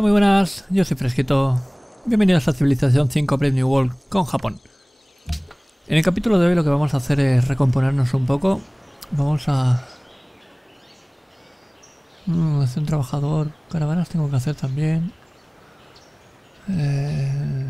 Muy buenas, yo soy Fresquito. Bienvenidos a Civilización 5 Brave New World con Japón. En el capítulo de hoy lo que vamos a hacer es recomponernos un poco. Vamos a... Mm, hacer un trabajador. Caravanas tengo que hacer también. Eh,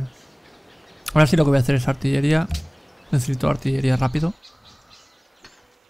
Ahora sí lo que voy a hacer es artillería. Necesito artillería rápido.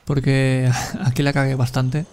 Porque aquí la cagué bastante.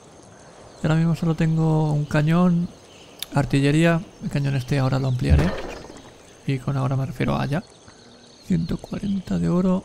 Ahora mismo solo tengo un cañón, artillería. El cañón este ahora lo ampliaré. Y con ahora me refiero a allá. 140 de oro.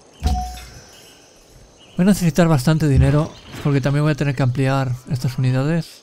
Voy a necesitar bastante dinero. Porque también voy a tener que ampliar estas unidades.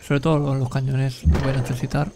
Sobre todo los cañones lo voy a necesitar.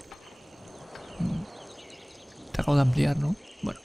Te acabo de ampliar, ¿no? Bueno.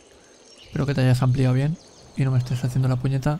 Espero que te hayas ampliado bien. Y no me estés haciendo la puñeta.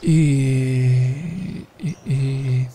Y, y,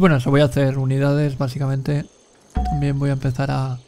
bueno, eso voy a hacer unidades básicamente. También voy a empezar a,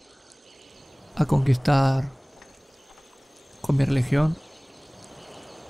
conquistar con mi religión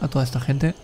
a toda esta gente.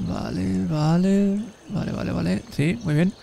Vale, vale, vale, vale, vale. Sí, muy bien.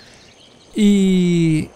Y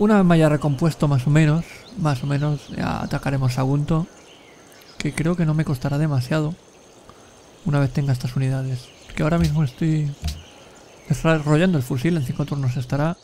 una vez me haya recompuesto más o menos, más o menos, ya atacaremos a Gunto. Que creo que no me costará demasiado una vez tenga estas unidades. Que ahora mismo estoy Desarrollando el fusil en 5 turnos estará.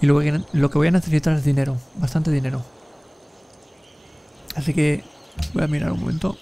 Y lo que, lo que voy a necesitar es dinero, bastante dinero. Así que voy a mirar un momento.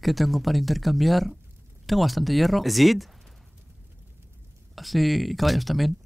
¿Qué tengo para intercambiar? Tengo bastante hierro. ¿Zid? Así, caballos también.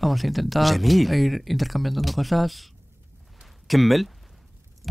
Vamos a intentar ir intercambiando cosas.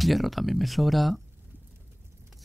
Hierro también me sobra.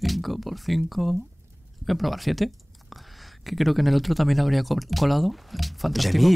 5 por 5. Voy a probar 7. Que creo que en el otro también habría colado. Fantástico.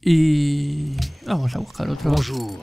Y vamos a buscar otro. Bonjour.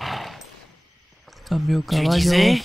Cambio caballo. Eh.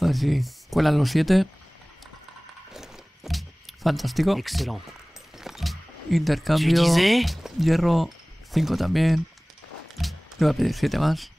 Así. Cuelan los 7. Fantástico. Excelente. Intercambio. Eh. Hierro 5 también. Le voy a pedir 7 más.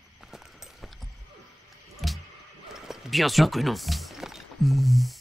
Bien sûr que no. Mm.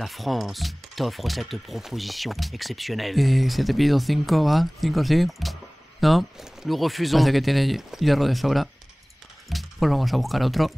La France t'offre cette proposition exceptionnelle. Y si te pido 5, va. 5 sí. No. Lo refuso. Parece que tiene hierro de sobra. Pues vamos a buscar otro.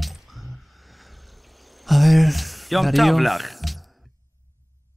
A ver. Darío.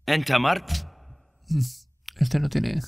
Entamart. Mm, este no tiene.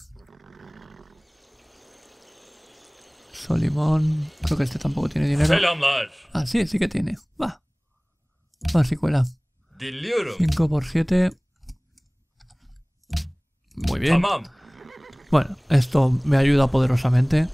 Solimón. Creo que este tampoco tiene dinero. Ah, sí, sí que tiene. Va. A ver si cuela. Dinliyorum. 5 por 7. Muy bien. Bueno, esto me ayuda poderosamente.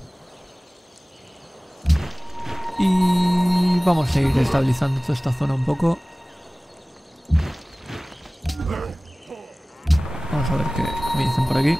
Y vamos a ir estabilizando toda esta zona un poco. Vamos a ver qué me dicen por aquí.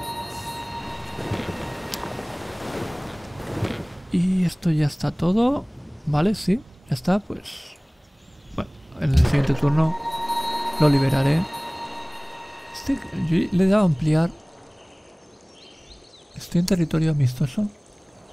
Y esto ya está todo. Vale, sí, ya está, pues... Bueno, en el siguiente turno lo liberaré. Este, yo le he dado a ampliar ¿Estoy en territorio amistoso?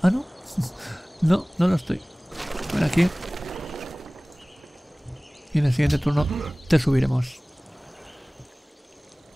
Ah, no. no, no lo estoy. Ven aquí. Y en el siguiente turno te subiremos.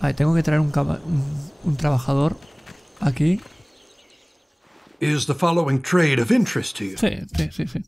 Vale, tengo que traer un, caba- un, un trabajador aquí. Is the following trade of interest to you? Sí, sí, sí, sí.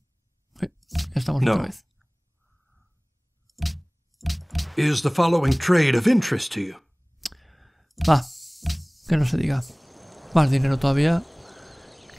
Sí, Ya estamos No. otra vez. Is the following trade of interest to you? Va, que no se diga. Más dinero todavía.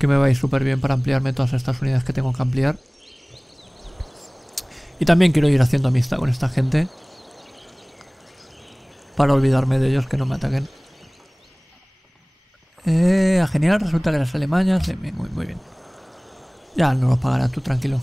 Que me va súper bien para ampliarme todas estas unidades que tengo que ampliar. Y también quiero ir haciendo amistad con esta gente. Para olvidarme de ellos que no me ataquen. Eh, a genial, resulta que las alemañas... sí, muy, muy bien. Ya no los pagarás tú, tranquilo.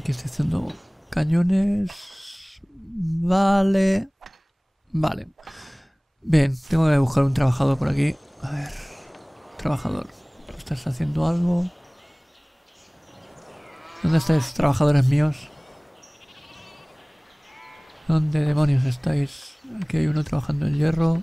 Aquí estoy haciendo cañones. Vale. Vale. Bien, tengo que buscar un trabajador por aquí. A ver. Trabajador. ¿Tú estás haciendo algo? ¿Dónde estáis, trabajadores míos? ¿Dónde demonios estáis? Aquí hay uno trabajando en hierro.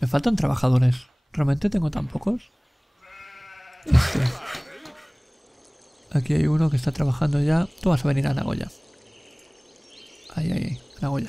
Me faltan trabajadores. ¿Realmente tengo tan pocos? Aquí hay uno que está trabajando ya. Tú vas a venir a Nagoya. Ahí, ahí, ahí. Nagoya.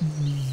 Mm.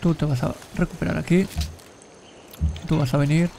Tú te vas a recuperar aquí. Tú vas a venir.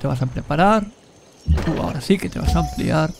Te vas a preparar. Tú ahora sí que te vas a ampliar.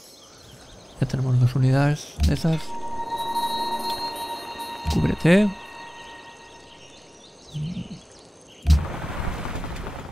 Ya tenemos dos unidades de esas. Cúbrete.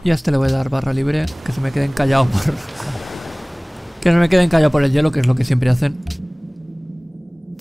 Y a este le voy a dar barra libre. Que se me queden callados por... que se me queden callados por el hielo, que es lo que siempre hacen.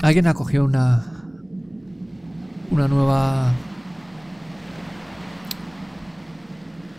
Alguien ha cogido una... Una nueva...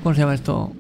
¿Cómo se llama esto?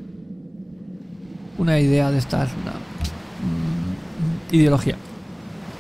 Una idea de estas, una... mm, ideología.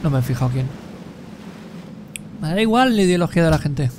No me he fijado quién. Me da igual la ideología de la gente.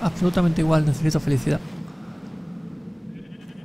Absolutamente igual, necesito felicidad.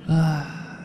Ah.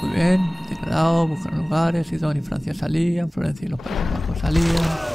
Muy bien, declarado, buscar lugares, Sidón y Francia salían, Florencia y los Países Bajos salían.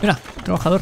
Mira, trabajador.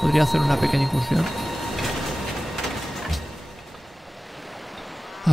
Podría hacer una pequeña incursión.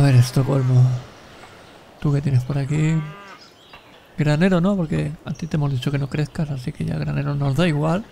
Ver, Estocolmo. ¿Tú qué tienes por aquí? Granero no, porque a ti te hemos dicho que no crezcas, así que ya granero nos da igual.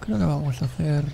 Creo que vamos a hacer...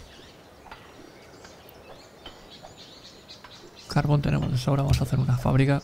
Carbón tenemos de sobra, vamos a hacer una fábrica.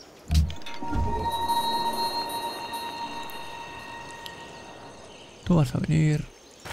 Tú vas a venir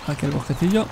aquí al bosquecillo.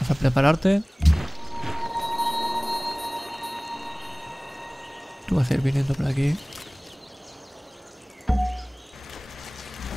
Vas a prepararte. Tú a ir viniendo por aquí.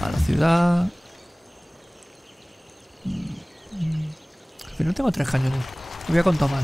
A la ciudad. Al final tengo tres cañones. Me había contado mal.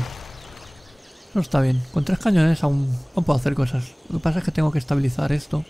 No está bien. Con tres cañones aún, aún puedo hacer cosas. Lo que pasa es que tengo que estabilizar esto.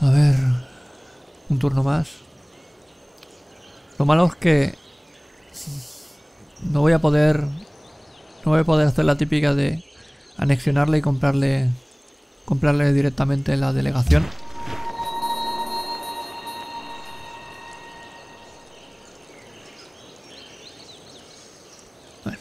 A ver. Un turno más. Lo malo es que... No voy a poder... No voy a poder hacer la típica de anexionarle y comprarle... Comprarle directamente la delegación. Bueno.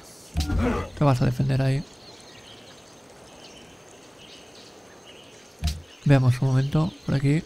Te vas a defender ahí. Veamos un momento por aquí.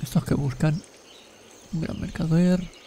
Estos que buscan. Un gran mercader.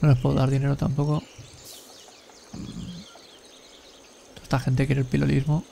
No les puedo dar dinero tampoco. Esta gente quiere el pilolismo.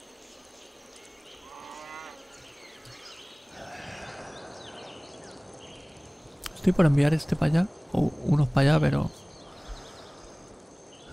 Estoy por enviar este para allá. O unos para allá, pero...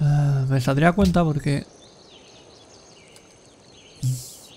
Ah, me saldría a cuenta porque...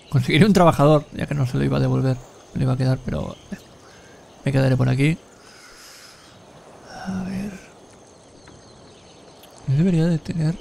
Conseguiré un trabajador, ya que no se lo iba a devolver. Me lo iba a quedar, pero... eh, Me quedaré por aquí. A ver... Yo debería de tener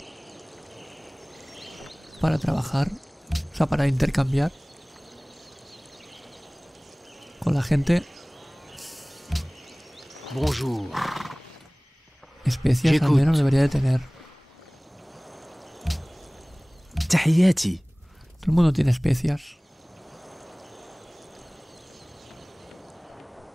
para trabajar, o sea, para intercambiar con la gente. Bonjour. Especias al menos debería de tener. Todo el mundo tiene especias.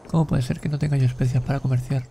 ¿Cómo puede ser que no tenga yo especias para comerciar?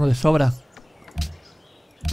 Tengo de sobra.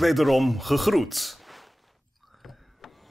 Wederom gegroet.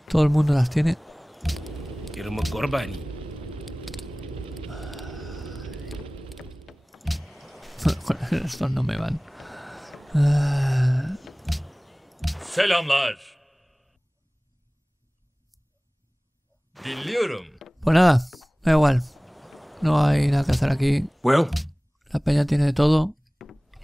Todo el mundo las tiene. Estos no me van. Ah, Selamlar. Pues nada, da igual. No hay nada que hacer aquí. Well, La peña tiene de todo.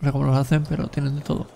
No sé cómo lo hacen, pero tienen de todo.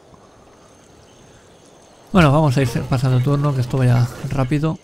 Bueno, vamos a ir pasando turno, que esto vaya rápido.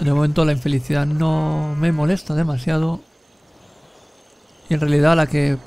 De momento la infelicidad no me molesta demasiado. Y en realidad la que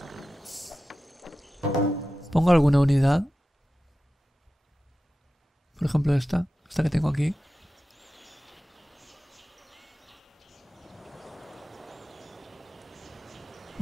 Pongo alguna unidad. Por ejemplo esta. Esta que tengo aquí.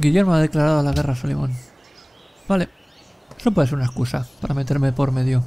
Guillermo ha declarado la guerra a Solimón. Vale. Eso puede ser una excusa para meterme por medio.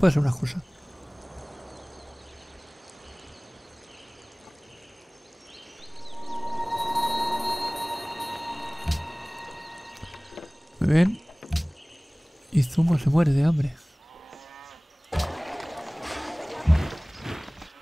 Puede ser una excusa. Muy bien. Y Zumo se muere de hambre.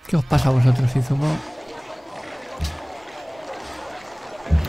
¿Qué os pasa a vosotros, Izumo?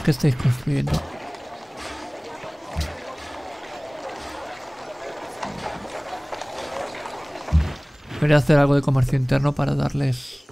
¿Qué estáis construyendo? Debería hacer algo de comercio interno para darles...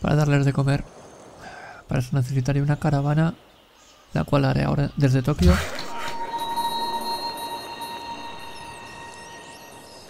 Para darles de comer. Para eso necesitaría una caravana, la cual haré ahora desde Tokio.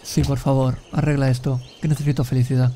Sí, por favor, arregla esto, que necesito felicidad.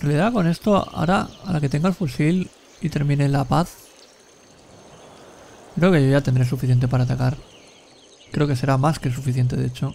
En realidad con esto, ahora a la que tenga el fusil y termine la paz, creo que yo ya tendré suficiente para atacar. Creo que será más que suficiente, de hecho.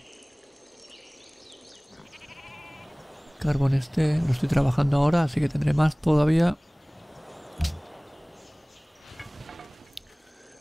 Carbón este, lo estoy trabajando ahora, así que tendré más todavía.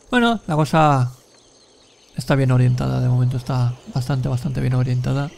Bueno, la cosa está bien orientada, de momento está bastante, bastante bien orientada.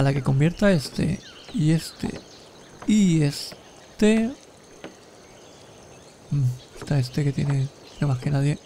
A la que convierta este y este y este... Mm, Está este que tiene no más que nadie.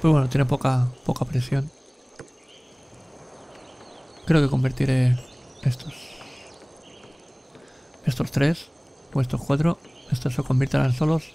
Pues bueno, tiene poca, poca presión. Creo que convertiré estos. Estos tres. O estos cuatro. Estos se convertirán solos.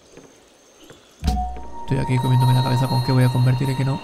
Estoy aquí comiéndome la cabeza con qué voy a convertir y qué no.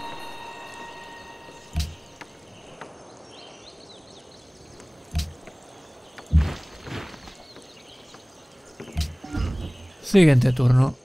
Siguiente turno.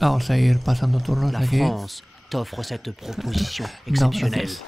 Vamos a ir pasando turnos La aquí. Cette proposition No, exceptionnelle.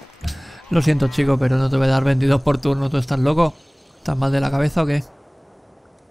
Lo siento, chico, pero no te voy a dar 22 por turno. ¿Tú estás loco? ¿Estás mal de la cabeza o qué?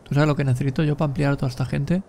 ¿Tú sabes lo que necesito yo para ampliar a toda esta gente?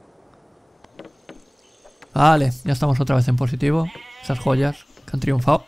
Vale, ya estamos otra vez en positivo. Esas joyas que han triunfado.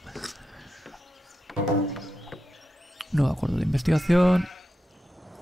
Nuevo acuerdo de investigación.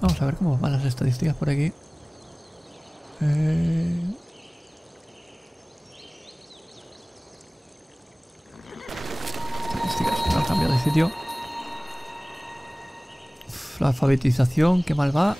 Vamos a ver cómo van las estadísticas por aquí. Eh... Estadísticas, no han cambiado de sitio. La alfabetización, qué mal va.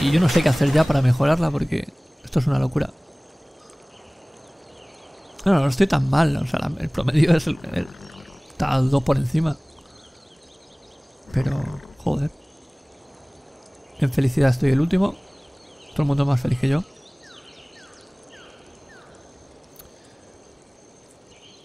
Y yo no sé qué hacer ya para mejorarla porque esto es una locura. No, no, estoy tan mal. O sea, el promedio es el, el- está dos por encima. Pero, joder. En felicidad estoy el último. Todo el mundo más feliz que yo.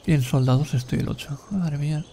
Y en soldados estoy el 8. Madre mía.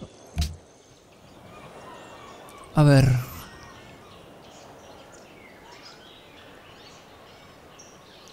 A ver.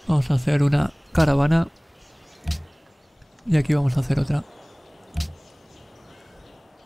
Vamos a hacer una caravana. Y aquí vamos a hacer otra.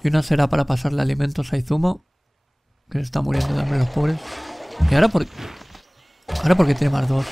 Y una será para pasarle alimentos a Izumo. Que se está muriendo de hambre los pobres. Y ahora por... Ahora porque tiene más dos.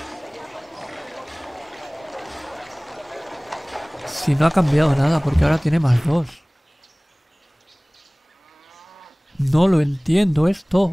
Si no ha cambiado nada, porque ahora tiene más dos. No lo entiendo esto.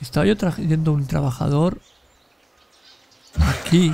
Estaba yo trayendo un trabajador aquí,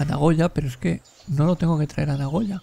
a Nagoya, pero es que no lo tengo que traer a Nagoya.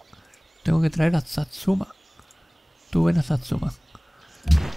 Tengo que traer a Satsuma. Tú ven a Satsuma.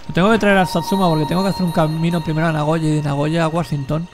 Lo tengo que traer a Satsuma porque tengo que hacer un camino primero a Nagoya y de Nagoya a Washington.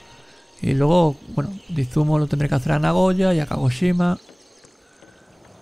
Y luego, bueno, de lo tendré que hacer a Nagoya y a Kagoshima.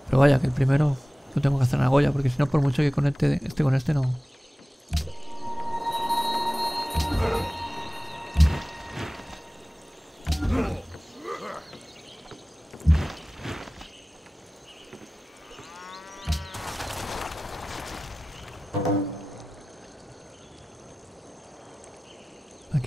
Pero vaya, que el primero lo tengo que hacer a Nagoya porque si no, por mucho que conecte este con este, no.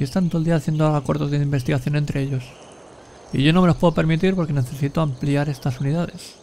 Aquí están todo el día haciendo acuerdos de investigación entre ellos. Y yo no me los puedo permitir porque necesito ampliar estas unidades.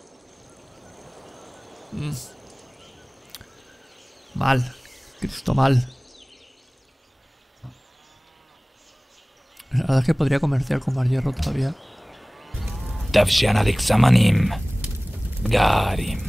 Mm. Mal. Cristo mal. La verdad es que podría comerciar con más hierro todavía. Garim.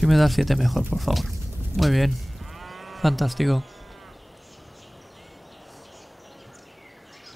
Si me das 7 mejor, por favor. Muy bien. Fantástico.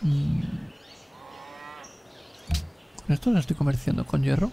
Mm. ¿Con esto lo estoy comerciando con hierro?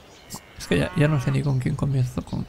Es que ya, no sé ni con quién comercio con,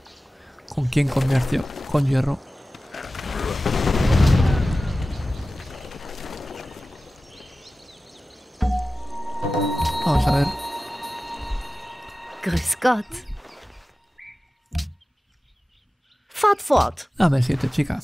con quién comercio con hierro. Vamos a ver. Grüß Gott. Fahrt fort. Dame 7, chica.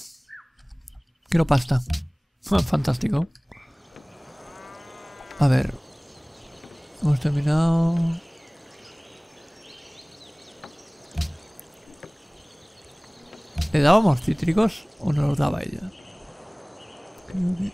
Quiero pasta. Ah, Fantástico. A ver. Hemos terminado. ¿Le dábamos cítricos o no los daba ella? Creo que...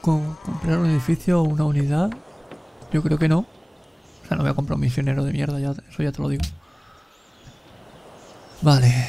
Comprar un edificio o una unidad. Yo creo que no. No voy a comprar un misionero de mierda, ya, eso ya te lo digo. Vale.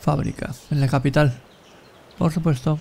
Fábrica, en la capital. Por supuesto.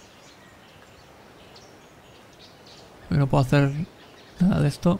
Yo no puedo hacer nada de esto.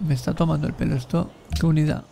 Me está tomando el pelo esto. ¿Qué unidad?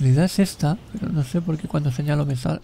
En realidad es esta, pero no sé por qué cuando señalo me sale.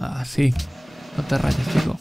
Ah, sí. No te rayes, chico.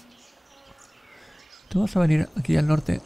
Tú vas a venir aquí al norte.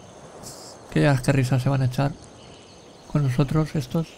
Que ya las que risas se van a echar. Con nosotros estos.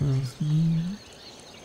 Ujú.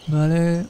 Vale.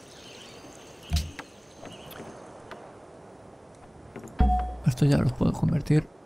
Esto ya los puedo convertir.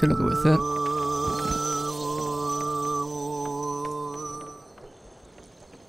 ¿Qué es lo que voy a hacer?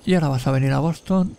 Y ahora vas a venir a Boston.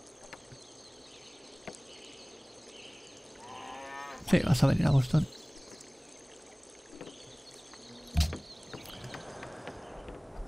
Sí, vas a venir a Boston.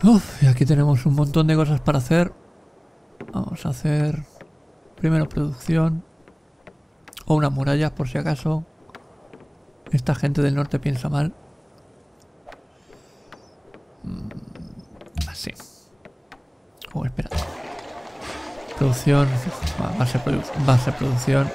Uf, y aquí tenemos un montón de cosas para hacer. Vamos a hacer primero producción. O una muralla, por si acaso. Esta gente del norte piensa mal. Mm, Así. Oh, espera. Ser produ- producción.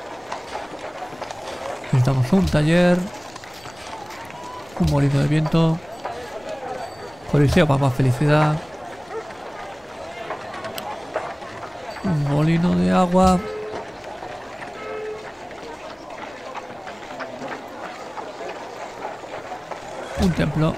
Necesitamos un taller. Un molino de viento. Coliseo para felicidad. Un molino de agua. Un templo.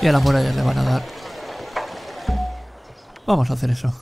Y a las murallas le van a dar. Vamos a hacer eso.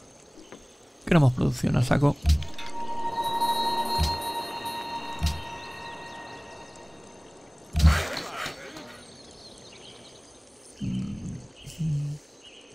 Queremos producción a saco.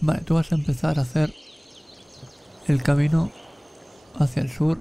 Vale, tú vas a empezar a hacer el camino hacia el sur.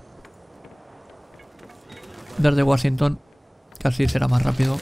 Desde Washington, que así será más rápido.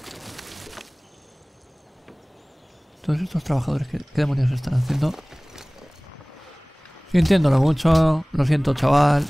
Todos estos trabajadores, ¿qué, qué demonios están haciendo? Sintiéndolo mucho, lo siento chaval.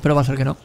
Pero va a ser que no.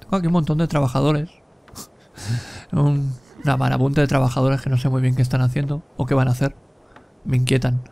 Tengo aquí un montón de trabajadores. Un- una marabunta de trabajadores que no sé muy bien qué están haciendo o qué van a hacer. Me inquietan.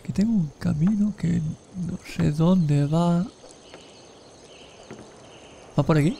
Aquí tengo un camino que no sé dónde va. ¿Va por aquí?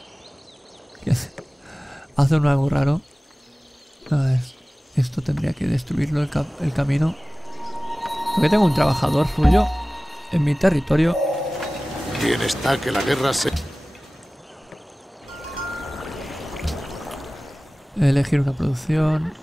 ¿Qué hace? Hace un algo raro. A ver, esto tendría que destruirlo el, ca- el camino. Porque tengo un trabajador suyo en mi territorio. ¿Quién está que la guerra se... Elegir una producción.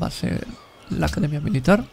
va a ser la Academia Militar.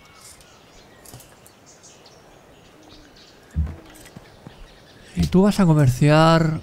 Y tú vas a comerciar...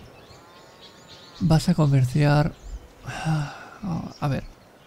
Vas a comerciar... ah, A ver,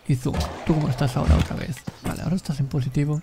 Izu, ¿tú cómo estás ahora otra vez? Vale, ahora estás en positivo.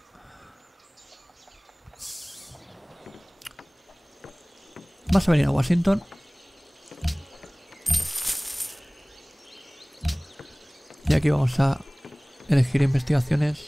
Vas a venir a Washington. Y aquí vamos a elegir investigaciones.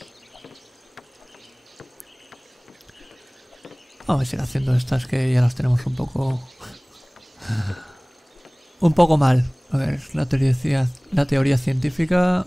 Vamos a ir haciendo estas que ya las tenemos un poco... un poco mal. A ver, la teoría, la teoría científica...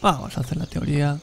Vamos a hacer la teoría.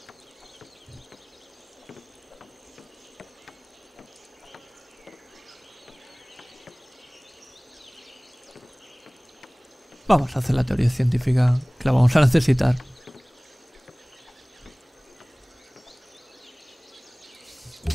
Vamos a hacer la teoría científica, que la vamos a necesitar.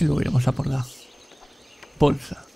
Y luego iremos a por la bolsa.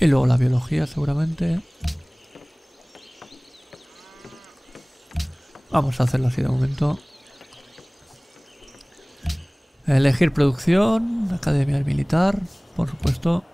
Y luego la biología seguramente. Vamos a hacerlo así de momento. Elegir producción, academia militar, por supuesto.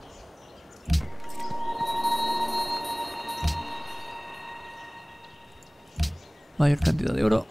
Mayor cantidad de oro.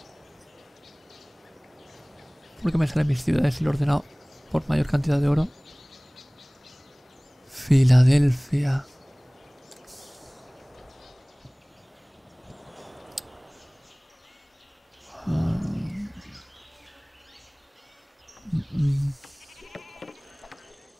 ¿Por qué me salen mis ciudades y lo he ordenado por mayor cantidad de oro? Filadelfia.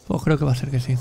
Pues creo que va a ser que sí.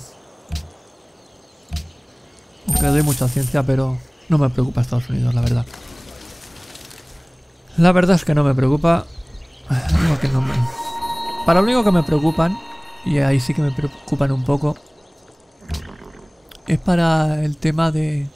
Aunque doy mucha ciencia, pero no me preocupa Estados Unidos, la verdad. La verdad es que no me preocupa. Me- Para lo único que me preocupan, y ahí sí que me preocupan un poco, es para el tema de...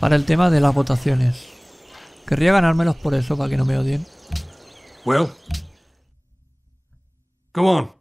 Para el tema de las votaciones. Querría ganármelos por eso, para que no me odien. Well? Go on.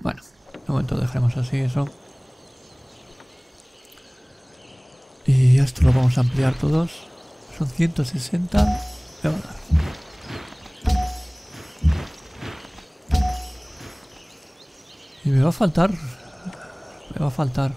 Bueno, de momento dejaremos así eso. Y esto lo vamos a ampliar todos. Son 160. Me va a dar. Y me va a faltar... Me va a faltar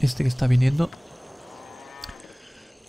este que está viniendo.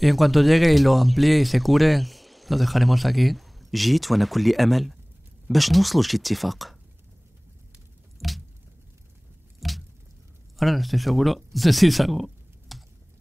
Y en cuanto llegue y lo amplíe y se cure, lo dejaremos aquí. جيت وانا كلي امل باش نوصلوا لشي اتفاق Ahora no estoy seguro de si salgo.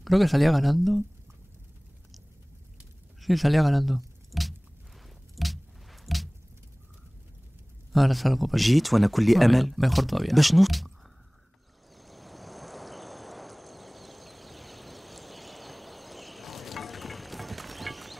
Creo que salía ganando. Sí, salía ganando. Ahora salgo por mejor todavía.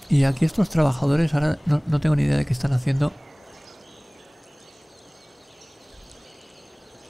Y aquí estos trabajadores, ahora no, no, tengo ni idea de qué están haciendo.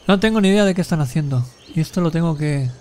No tengo ni idea de qué están haciendo. Y esto lo tengo que...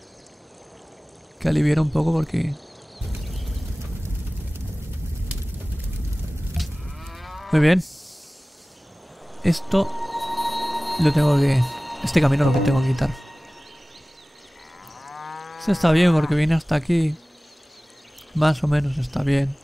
Que aliviar un poco porque... Muy bien. Esto... Lo tengo que... Este camino lo que tengo que quitar. Este está bien porque viene hasta aquí. Más o menos está bien.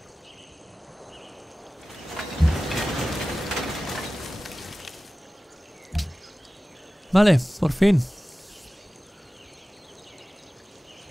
Vale, por fin.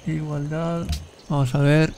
Igualdad. Vamos a ver.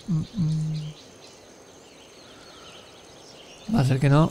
Mm, mm. Va a ser que no.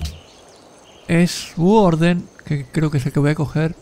Es u orden, que creo que es el que voy a coger.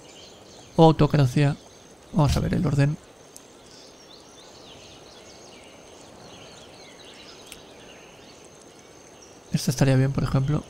Autocracia. Vamos a ver el orden. Este estaría bien, por ejemplo.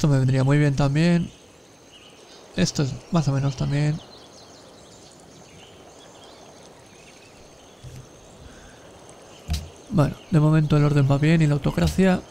Esto me vendría muy bien también. Esto es más o menos también. Bueno, de momento el orden va bien y la autocracia.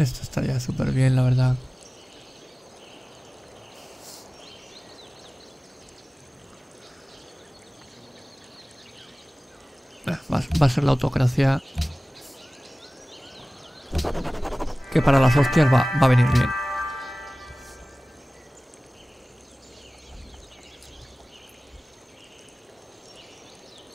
Esto estaría súper bien, la verdad. Va, va a ser la autocracia. Que para las hostias va, va a venir bien.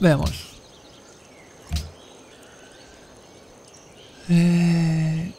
Veamos. Eh,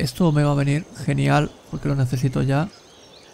Esto me va a venir genial porque lo necesito ya.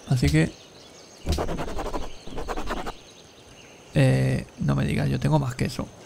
Así que... Eh, no me digas, yo tengo más que eso.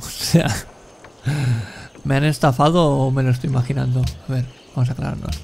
O sea... ¿Me han estafado o me lo estoy imaginando? A ver, vamos a aclararnos.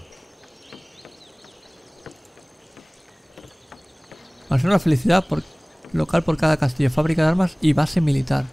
Ser una felicidad por local por cada castillo, fábrica de armas y base militar.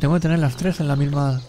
Tengo que tener las tres en la misma...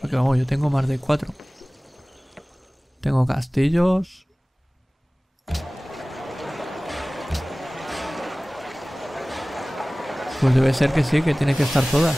Porque vamos, yo tengo más de cuatro. Tengo castillos. Pues debe ser que sí, que tiene que estar todas.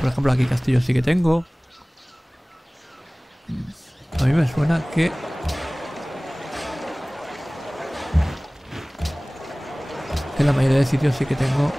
Por ejemplo, aquí castillos sí que tengo. A mí me suena que... En la mayoría de sitios sí que tengo...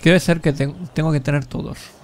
Que debe ser que ten- tengo que tener todos.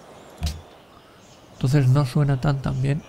Entonces no suena tan tan bien.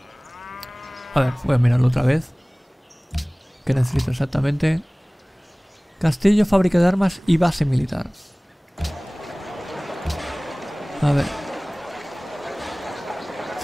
A ver, voy a mirarlo otra vez. ¿Qué necesito exactamente? Castillo, fábrica de armas y base militar. A ver.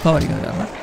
Fábrica de armas.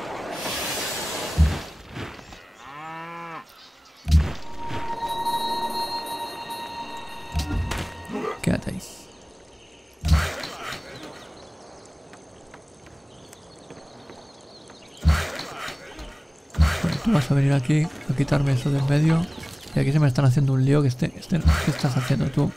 Vas a venir aquí a quitarme eso de en medio. Y aquí se me están haciendo un lío que este, este, ¿qué estás haciendo tú?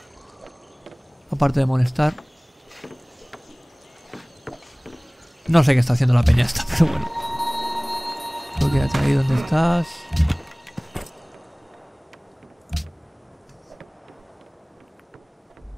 Aparte de molestar. No sé qué está haciendo la peña esta, pero bueno. Tú quédate ahí donde estás.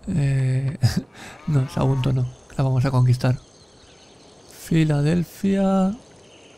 Eh, no, Sagunto no. La vamos a conquistar. Filadelfia.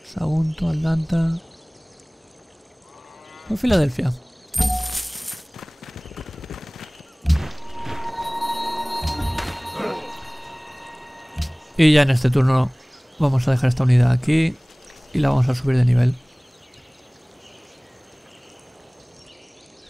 Sagunto, Atlanta. No, Filadelfia. Y ya en este turno vamos a dejar esta unidad aquí y la vamos a subir de nivel.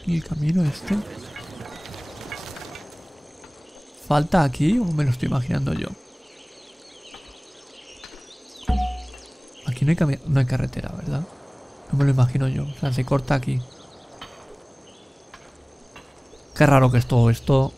¿Y el camino este? ¿Falta aquí o me lo estoy imaginando yo? Aquí no hay, no hay carretera, ¿verdad? No me lo imagino yo. O sea, se corta aquí. Qué raro que es todo esto.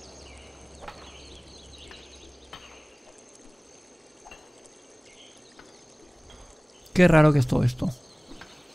Qué raro que es todo esto.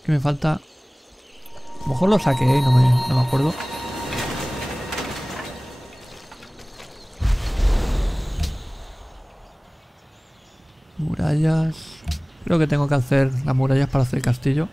Que me falta... A lo mejor lo saqué me, no me acuerdo. Murallas. Creo que tengo que hacer las murallas para hacer el castillo.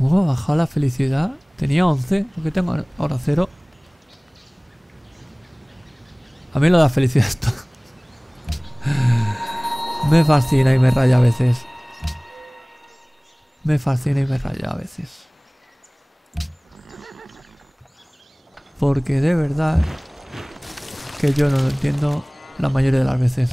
¿Cómo ha bajado la felicidad? Tenía 11, lo que tengo ahora 0. A mí lo da felicidad esto. me fascina y me raya a veces. Me fascina y me raya a veces. Porque de verdad que yo no lo entiendo la mayoría de las veces.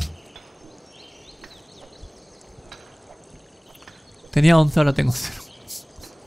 Tenía 11, ahora tengo 0.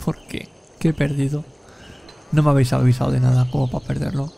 ¿Por qué? ¿Qué he perdido? No me habéis avisado de nada como para perderlo.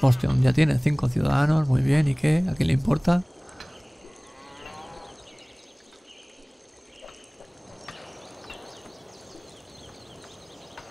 Hostia, ya tiene 5 ciudadanos, muy bien, ¿y qué? ¿A quién le importa?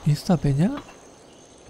¿Y esta peña?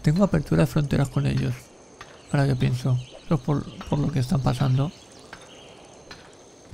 Tengo apertura de fronteras con ellos. Ahora que pienso. Es por, por lo que están pasando.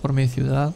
Por mi ciudad.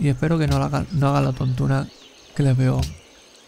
Y espero que no haga, no haga la tontuna que les veo,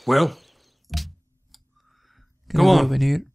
Well, que Come les veo on. venir.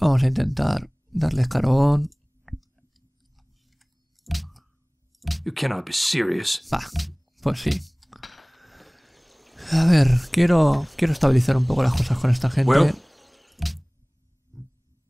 Vamos a intentar darles carbón. you cannot be serious. Va, pues sí. A ver, quiero, quiero estabilizar un poco las cosas con esta gente. Well.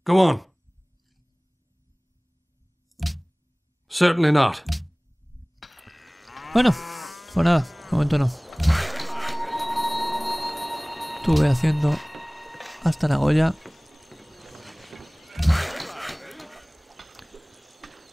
On. Certainly not. Bueno, pues nada, de momento no. Estuve haciendo hasta Nagoya.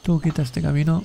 Tú quita este camino.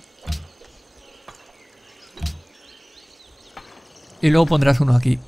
Y luego pondrás uno aquí.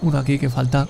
Uno aquí que falta.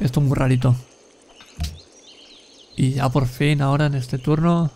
Esto es muy rarito. Y ya por fin, ahora en este turno.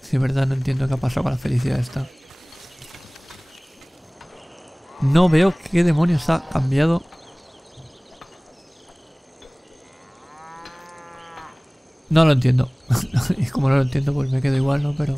Si verdad no entiendo qué ha pasado con la felicidad esta. No veo qué demonios ha cambiado. No lo entiendo. y como no lo entiendo, pues me quedo igual, ¿no? Pero...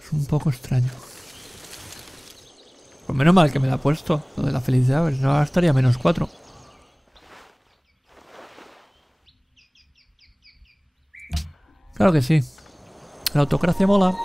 Es un poco extraño. Pues menos mal que me la ha puesto, lo de la felicidad, pues no estaría menos 4. Claro que sí. La autocracia mola.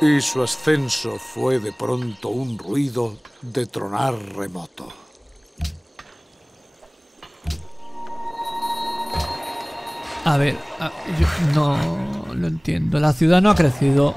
Y su ascenso fue de pronto un ruido de tronar remoto. A ver, yo no lo entiendo. La ciudad no ha crecido.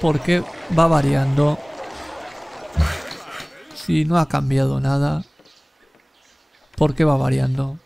¿Por qué va variando? Si no ha cambiado nada. ¿Por qué va variando?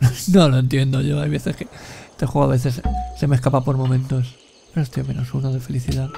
no lo entiendo yo. Hay veces que este juego a veces se me escapa por momentos. Pero estoy a menos uno de felicidad.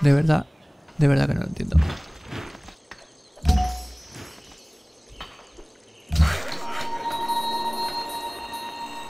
De verdad, de verdad que no lo entiendo.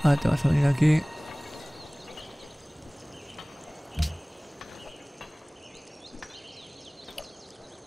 Ahora te vas a venir aquí.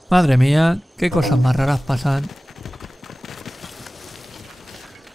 Madre mía, qué cosas más raras pasan.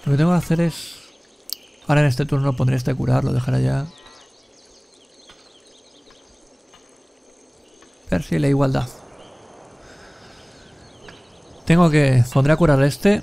Lo que tengo que hacer es... Ahora en este turno pondré este curar, lo dejaré ya. Si la igualdad. Tengo que... Pondré a curar este.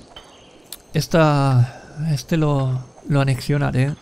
Esta... Este lo, lo anexionaré.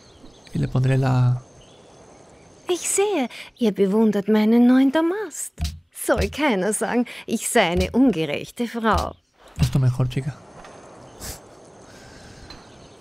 Y le pondré la... Ich sehe, ihr bewundert meinen neuen Damast. Soll keiner sagen, ich sei eine ungerechte Frau. Esto mejor, chica.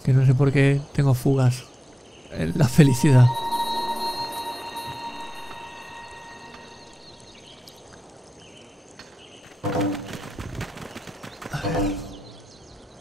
Que no sé por qué tengo fugas. en La felicidad.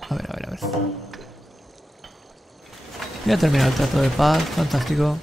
A ver, a ver, a ver. Ya he terminado el trato de paz, fantástico.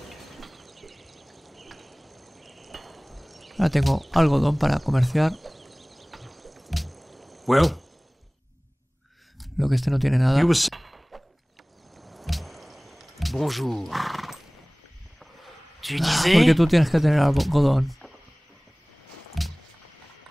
Ahora tengo algodón para comerciar. Well, Lo que este no tiene nada. was Bonjour. Tu Porque tú tienes que tener algodón.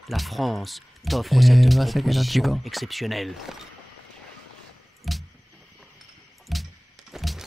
La France t'offre Eh, cette no, proposition chico. exceptionnelle.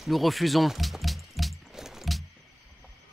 Nous refusons.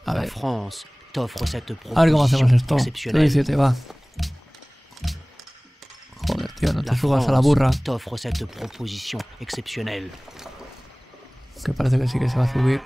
A La ver, France t'offre cette a ver cómo hacemos proposition esto. Te doy exceptionnelle. 7, va. Joder, tío, no te La subas a la burra. France t'offre cette proposition exceptionnelle. Que parece que sí que se va a subir.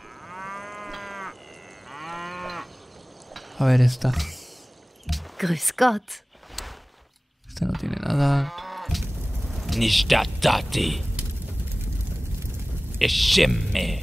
A ver, esta. Grüß Gott. Esta no tiene nada. Nishtatati. Eshemme.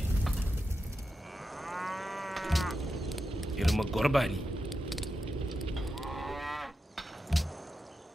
Irma Gorbani.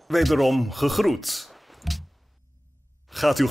Wederom gegroet. Gaat uw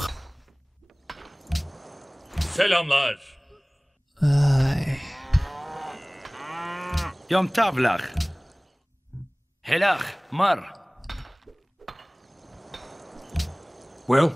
Selamlar. Ay, Yom Tavlach. Helach, Mar. Well?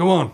Go on.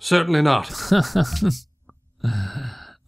Certainly not.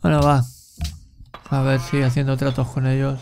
Bueno, va. A ver si haciendo tratos con ellos.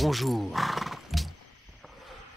Bonjour.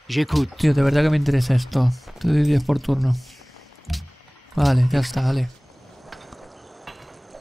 J'écoute. Tío, de verdad que me interesa esto. Te doy 10 por turno. Vale, ya está, vale.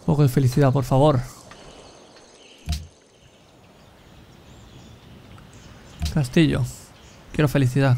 Un poco de felicidad, por favor. Castillo. Quiero felicidad.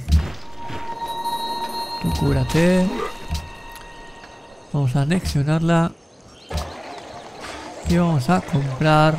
Tú cúrate. Vamos a anexionarla. Y vamos a comprar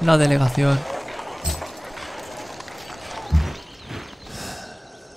la delegación.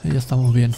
Y ya estamos bien.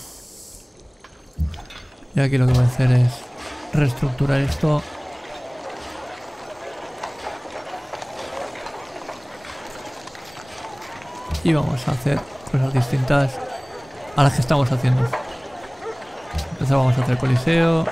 Y aquí lo que voy a hacer es reestructurar esto. Y vamos a hacer cosas distintas a las que estamos haciendo. Empezar vamos a hacer coliseo.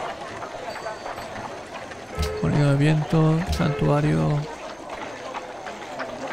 Molino de viento, santuario.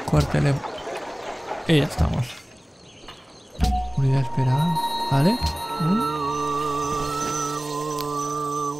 Cuartel. Y ya estamos. Unidad esperada. Vale.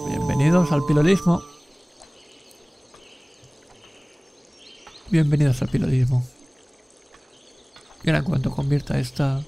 Bienvenidos al pilolismo. Bienvenidos al pilolismo. Y ahora en cuanto convierta esta...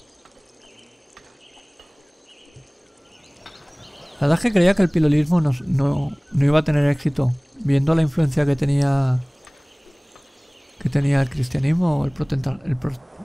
La verdad es que creía que el pilolismo no, iba a tener éxito. Viendo la influencia que tenía... Que tenía el cristianismo o el,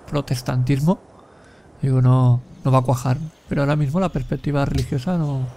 protestantismo. Digo, no, no va a cuajar. Pero ahora mismo la perspectiva religiosa no...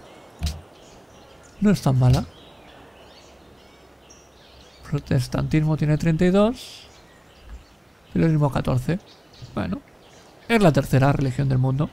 No es tan mala. Protestantismo tiene 32. Pilonismo 14. Bueno. Es la tercera religión del mundo.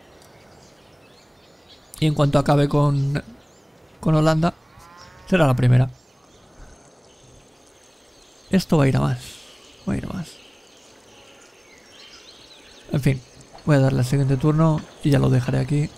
Y en cuanto acabe con, con Holanda, será la primera. Esto va a ir a más. Va a ir a más. En fin, voy a darle al siguiente turno y ya lo dejaré aquí.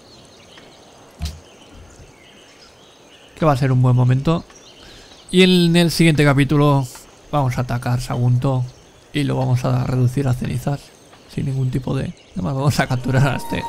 Que va a ser un buen momento. Y en el siguiente capítulo vamos a atacar Sagunto y lo vamos a reducir a cenizas sin ningún tipo de... Además vamos a capturar a este...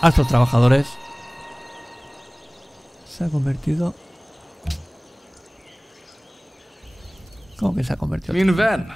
A estos trabajadores. Se ha convertido... ¿Cómo que se ha convertido? Min vän,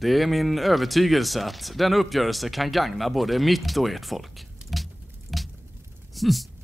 det är min övertygelse att denna uppgörelse kan gagna både mitt och ert folk.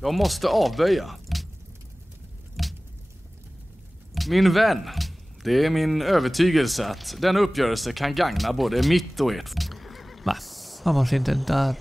Jag måste avböja. Min vän, det är min övertygelse att denna uppgörelse kan gagna både mitt och ert folk. Va, vamos a intentar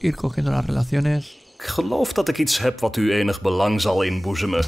ir cogiendo las relaciones. Ik geloof dat ik iets heb wat u enig belang zal inboezemen.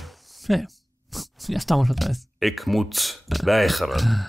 Sí. Ya estamos otra vez. Ik moet weigeren.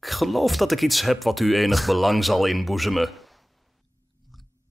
Ik geloof dat ik iets heb wat u enig belang zal inboezemen.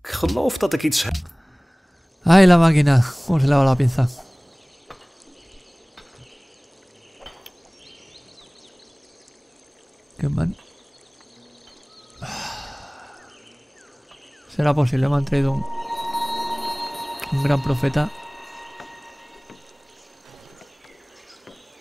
Ik geloof dat ik iets heb. Ay, la máquina. ¿Cómo se lava la pinza? Qué man. ¿Será posible? Me han traído un, un gran profeta.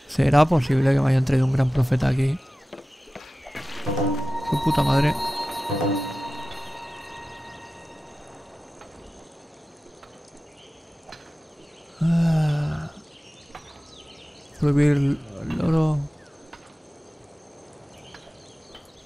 ¿Será posible que me hayan traído un gran profeta aquí? Su puta madre. Ah. Prohibir el oro.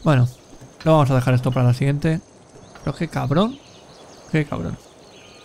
Bueno, lo vamos a dejar esto para la siguiente. Pero qué cabrón. Qué cabrón.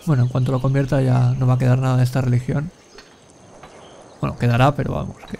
Bueno, en cuanto lo convierta ya no va a quedar nada de esta religión. Bueno, quedará, pero vamos, que...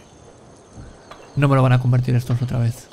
No me lo van a convertir estos otra vez.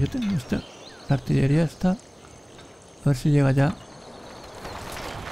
Yo tengo esta... La artillería está... A ver si llega ya.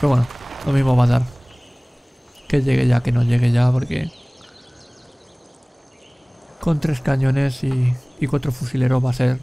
Pero bueno, lo mismo va a dar. Que llegue ya, que no llegue ya, porque... Con tres cañones y, y cuatro fusileros va a ser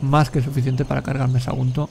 más que suficiente para cargarme Sagunto.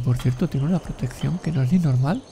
Por cierto tiene una protección que no es ni normal.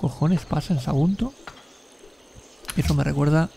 Cojones pasa en Sagunto. Eso me recuerda...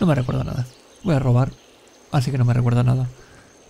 No me recuerda nada. Voy a robar. Así que no me recuerda nada.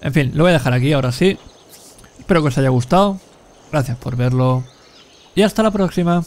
En fin, lo voy a dejar aquí ahora sí. Espero que os haya gustado. Gracias por verlo. Y hasta la próxima.